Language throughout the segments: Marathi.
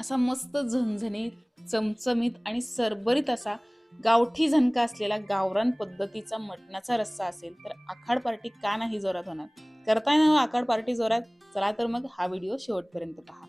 असा मस्त झणझणीत चमचमीत आणि सरबरीत असा गावठी झणका असलेला गावरान पद्धतीचा मटणाचा रस्सा असेल तर आखाड पार्टी का नाही जोरात होणार? करताय ना हो आखाड पार्टी जोरात? चला तर मग हा व्हिडिओ शेवटपर्यंत पहा.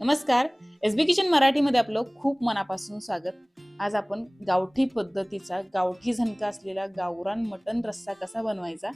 नमस्कार एस बी किचन मराठीमध्ये आपलं खूप मनापासून स्वागत. आज आपण गावठी पद्धतीचा गावठी झणका असलेला गावरान मटण रस्सा कसा बनवायचा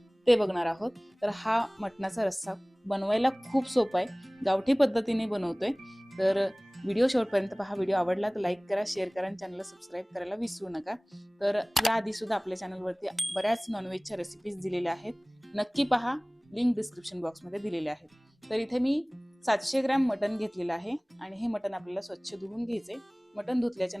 ते बघणार आहोत. तर हा मटणाचा रस्सा बनवायला खूप सोपा आहे. गावठी पद्धतीने बनवतोय. तर व्हिडिओ शेवटपर्यंत पहा. व्हिडिओ आवडला तर लाईक करा शेअर करा आणि चॅनलला सबस्क्राईब करायला विसरू नका. तर याआधी सुद्धा आपल्या चॅनलवरती बऱ्याच नॉनव्हेजच्या रेसिपीज दिलेल्या आहेत. नक्की पहा. लिंक डिस्क्रिप्शन बॉक्समध्ये दिलेल्या आहेत. तर इथे मी सातशे ग्रॅम मटण घेतलेलं आहे आणि हे मटण आपल्याला स्वच्छ धुवून घ्यायचे मटण धुतल्याच्या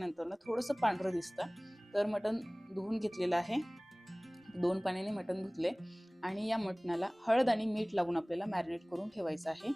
नंतर ना थोडंसं पांढरं दिसतं. तर मटण धुवून घेतलेलं आहे. दोन पाण्याने मटण धुतले आणि या मटणाला हळद आणि मीठ लावून आपल्याला मॅरिनेट करून ठेवायचं आहे.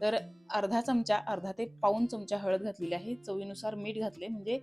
तर अर्धा चमचा अर्धा ते पाऊन चमचा हळद घातलेली आहे. चवीनुसार मीठ घातले म्हणजे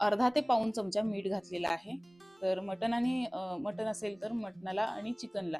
अर्धा ते पाऊन चमचा मीठ घातलेला आहे. तर मटण आणि मटण असेल तर मटणाला आणि चिकनला.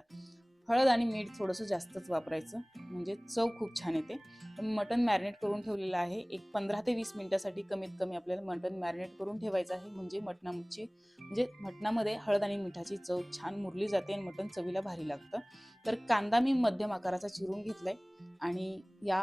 हळद आणि मीठ थोडंसं जास्तच वापरायचं. म्हणजे चव खूप छान येते. मटण मॅरिनेट करून ठेवलेलं आहे. एक पंधरा ते वीस मिनिटासाठी कमीत कमी आपल्याला मटण मॅरिनेट करून ठेवायचं आहे. म्हणजे मटणाची म्हणजे मटणामध्ये हळद आणि मिठाची चव छान मुरली जाते आणि मटण चवीला भारी लागतं. तर कांदा मी मध्यम आकाराचा चिरून घेतलाय. आणि या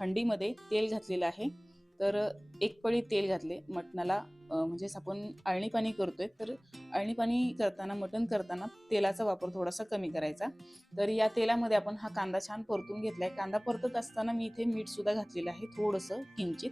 हंडीमध्ये तेल घातलेलं आहे. तर एक पळी तेल घातले मटणाला म्हणजेच आपण अळणी पाणी करतोय तर अळणी पाणी करताना मटण करताना तेलाचा वापर थोडासा कमी करायचा. तर या तेलामध्ये आपण हा कांदा छान परतून घेतलाय. कांदा परतत असताना मी इथे मीठ सुद्धा घातलेलं आहे थोडंसं किंचित.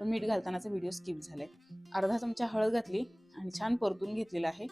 पण मीठ घालतानाचा व्हिडिओ स्किप झालाय. अर्धा चमचा हळद घातली आणि छान परतून घेतलेलं आहे.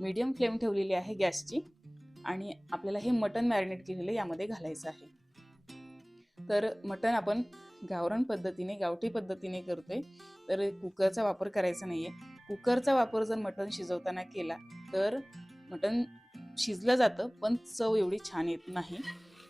मीडियम फ्लेम ठेवलेली आहे गॅसची आणि आपल्याला हे मटण मॅरिनेट केलेलं यामध्ये घालायचं आहे. तर मटण आपण गावरान पद्धतीने गावठी पद्धतीने करतोय. तर कुकरचा वापर करायचा नाहीये. कुकरचा वापर जर मटण शिजवताना केला तर मटण शिजलं जातं पण चव एवढी छान येत नाही.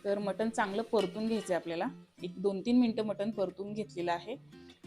तर मटण चांगलं परतून घ्यायचं आहे आपल्याला. एक दोन तीन मिनटं मटण परतून घेतलेलं आहे.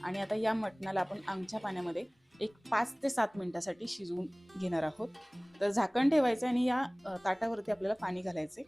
आणि आता या मटणाला आपण आमच्या पाण्यामध्ये एक पाच ते सात मिनटासाठी शिजवून घेणार आहोत. तर झाकण ठेवायचं आणि या ताटावरती आपल्याला पाणी घालायचे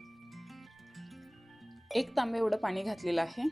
एक तांबे एवढं पाणी घातलेलं आहे.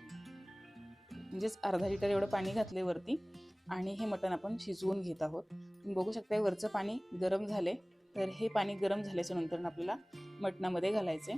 म्हणजेच अर्धा लिटर एवढं पाणी घातले वरती. आणि हे मटण आपण शिजवून घेत आहोत. तुम्ही बघू शकता वरचं पाणी गरम झाले तर हे पाणी गरम झाल्याच्यानंतर आपल्याला मटणामध्ये घालायचे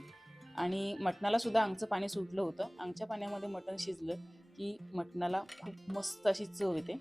आणि मटणाला सुद्धा आंगचं पाणी सुटलं होतं. अंगच्या पाण्यामध्ये मटण शिजलं की मटणाला खूप मस्त अशी चव येते.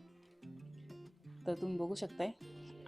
तर तुम्ही बघू शकताय.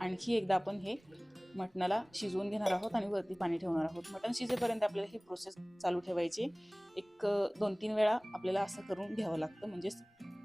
आणखी एकदा आपण हे मटणाला शिजवून घेणार आहोत आणि वरती पाणी ठेवणार आहोत. मटण शिजेपर्यंत आपल्याला ही प्रोसेस चालू ठेवायची. एक दोन तीन वेळा आपल्याला असं करून घ्यावं लागतं. म्हणजेच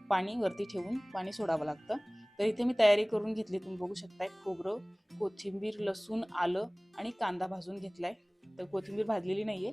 पाणी वरती ठेवून पाणी सोडावं लागतं. तर इथे मी तयारी करून घेतली. तुम्ही बघू शकताय खोबरं कोथिंबीर लसूण आलं आणि कांदा भाजून घेतलाय. तर कोथिंबीर भाजलेली नाहीये.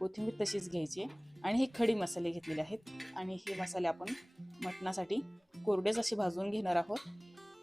कोथिंबीर तशीच घ्यायची आहे. आणि हे खडी मसाले घेतलेले आहेत. आणि हे मसाले आपण मटणासाठी कोरडेच असे भाजून घेणार आहोत.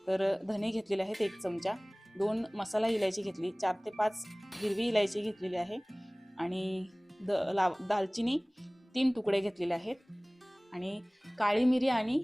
तर धने घेतलेले आहेत एक चमचा. दोन मसाला इलायची घेतली चार ते पाच हिरवी इलायची घेतलेली आहे. आणि द लाव दालचिनी तीन तुकडे घेतलेले आहेत. आणि काळी मिरी आणि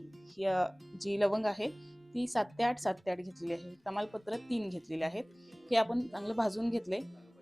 जी लवंग आहे ती सात ते आठ सात ते आठ घेतलेली आहे. तमालपत्र तीन घेतलेले आहेत. हे आपण चांगलं भाजून घेतले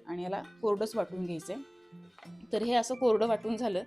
आणि याला कोरडंच वाटून घ्यायचं. तर हे असं कोरडं वाटून झालं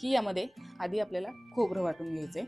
की यामध्ये आधी आपल्याला खोबरं वाटून घ्यायचं.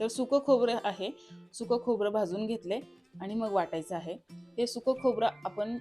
तर सुकं खोबरं आहे. सुकं खोबरं भाजून घेतले आणि मग वाटायचं आहे. हे सुकं खोबरं आपण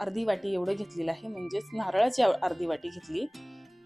अर्धी वाटी एवढं घेतलेलं आहे. म्हणजेच नारळाची अर्धी वाटी घेतली.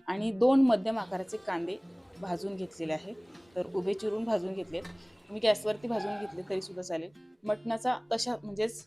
आणि दोन मध्यम आकाराचे कांदे भाजून घेतलेले आहेत. तर उभे चिरून भाजून घेतलेत तुम्ही गॅसवरती भाजून घेतले तरीसुद्धा चालेल. मटणाचा तशा म्हणजेच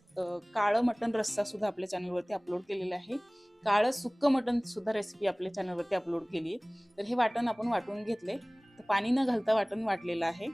काळं मटण रस्सासुद्धा आपल्या चॅनलवरती अपलोड केलेला आहे. काळं सुक्कं मटणसुद्धा रेसिपी आपल्या चॅनलवरती अपलोड केली आहे. तर हे वाटण आपण वाटून घेतले तर पाणी न घालता वाटण वाटलेलं आहे.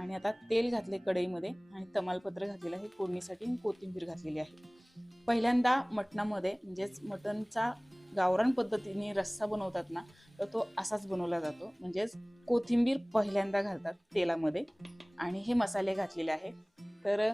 आणि आता तेल घातले कढईमध्ये आणि तमालपत्र घातलेलं आहे फोडणीसाठी आणि कोथिंबीर घातलेली आहे. पहिल्यांदा मटणामध्ये म्हणजेच मटणचा गावरान पद्धतीने रस्सा बनवतात ना तर तो असाच बनवला जातो. म्हणजेच कोथिंबीर पहिल्यांदा घालतात तेलामध्ये आणि हे मसाले घातलेले आहे. तर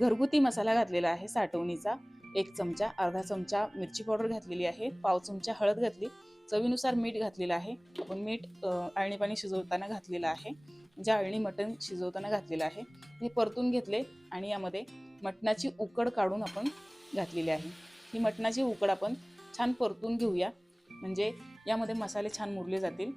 घरगुती मसाला घातलेला आहे साठवणीचा. एक चमचा अर्धा चमचा मिरची पावडर घातलेली आहे. पाव चमचा हळद घातली. चवीनुसार मीठ घातलेलं आहे. आपण मीठ अं, पाणी शिजवताना घातलेलं आहे. ज्या अळणी मटण शिजवताना घातलेलं आहे हे परतून घेतले आणि यामध्ये मटणाची उकड काढून आपण घातलेली आहे. ही मटणाची उकड आपण छान परतून घेऊया. म्हणजे यामध्ये मसाले छान मुरले जातील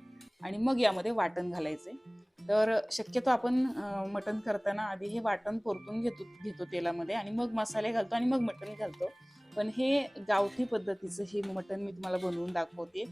आणि मग यामध्ये वाटण घालायचे. तर शक्यतो आपण मटण करताना आधी हे वाटण परतून घेतो घेतो तेलामध्ये आणि मग मसाले घालतो आणि मग मटण घालतो. पण हे गावठी पद्धतीचं हे मटण मी तुम्हाला बनवून दाखवते.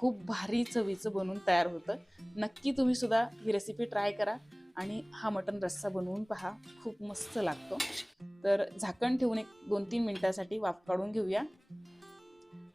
खूप भारी चवीचं बनवून तयार होतं. नक्की तुम्ही सुद्धा ही रेसिपी ट्राय करा आणि हा मटण रस्सा बनवून पहा. खूप मस्त लागतो. तर झाकण ठेवून एक दोन तीन मिनटासाठी वाफ काढून घेऊया.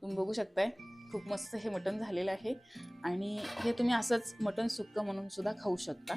तुम्ही बघू शकताय खूप मस्त हे मटण झालेलं आहे. आणि हे तुम्ही असंच मटण सुक्क म्हणून सुद्धा खाऊ शकता.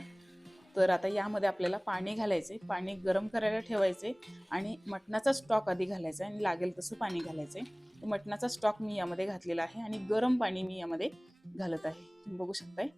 तर आता यामध्ये आपल्याला पाणी घालायचे पाणी गरम करायला ठेवायचे आणि मटणाचा स्टॉक आधी घालायचा आणि लागेल तसं पाणी घालायचे मटणाचा स्टॉक मी यामध्ये घातलेला आहे आणि गरम पाणी मी यामध्ये घालत आहे. तुम्ही बघू शकताय.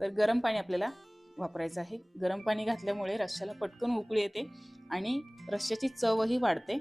तर गरम पाणी आपल्याला वापरायचं आहे. गरम पाणी घातल्यामुळे रश्श्याला पटकन उकळी येते आणि रश्श्याची चवही वाढते.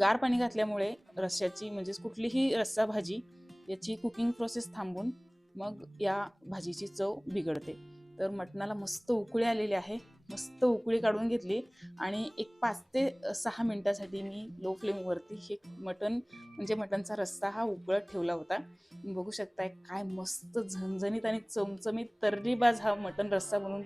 गार पाणी घातल्यामुळे रश्श्याची म्हणजेच कुठलीही रस्सा भाजी याची कुकिंग प्रोसेस थांबून मग या भाजीची चव बिघडते. तर मटणाला मस्त उकळी आलेली आहे. मस्त उकळी काढून घेतली आणि एक पाच ते सहा मिनटासाठी मी लो फ्लेमवरती हे मटण म्हणजे मटणचा रस्सा हा उकळत ठेवला होता. बघू शकताय काय मस्त झणझणीत आणि चमचमीत तर्रीबाज हा मटण रस्सा बनवून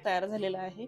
तयार झालेला आहे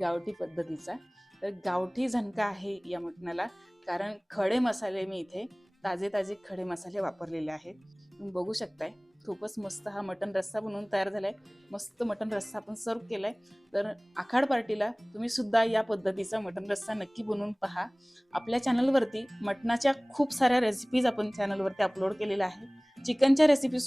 गावठी पद्धतीचा. तर गावठी झणका आहे या मटणाला कारण खडे मसाले मी इथे ताजे ताजे खडे मसाले वापरलेले आहेत. तुम्ही बघू शकताय खूपच मस्त हा मटण रस्सा बनवून तयार झालाय. मस्त मटण रस्सा आपण सर्व केलाय. तर आखाड पार्टीला तुम्ही सुद्धा या पद्धतीचा मटण रस्सा नक्की बनवून पहा. आपल्या चॅनलवरती मटणाच्या खूप साऱ्या रेसिपीज आपण चॅनलवरती अपलोड केलेल्या आहेत. चिकनच्या रेसिपीज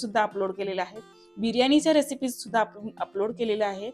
सुद्धा अपलोड केलेल्या आहेत. बिर्याणीच्या रेसिपीज सुद्धा आपण अपलोड केलेल्या आहेत.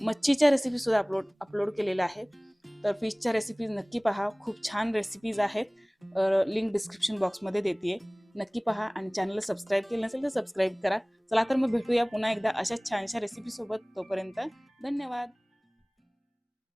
मच्छीच्या रेसिपी सुद्धा अपलोड अपलोड केलेल्या आहेत. तर फिशच्या रेसिपीज नक्की पहा. खूप छान रेसिपीज आहेत. लिंक डिस्क्रिप्शन बॉक्समध्ये देते नक्की पहा आणि चॅनलला सबस्क्राईब केलं नसेल तर सबस्क्राईब करा. चला तर मग भेटूया पुन्हा एकदा अशाच छानशा रेसिपीसोबत तोपर्यंत धन्यवाद.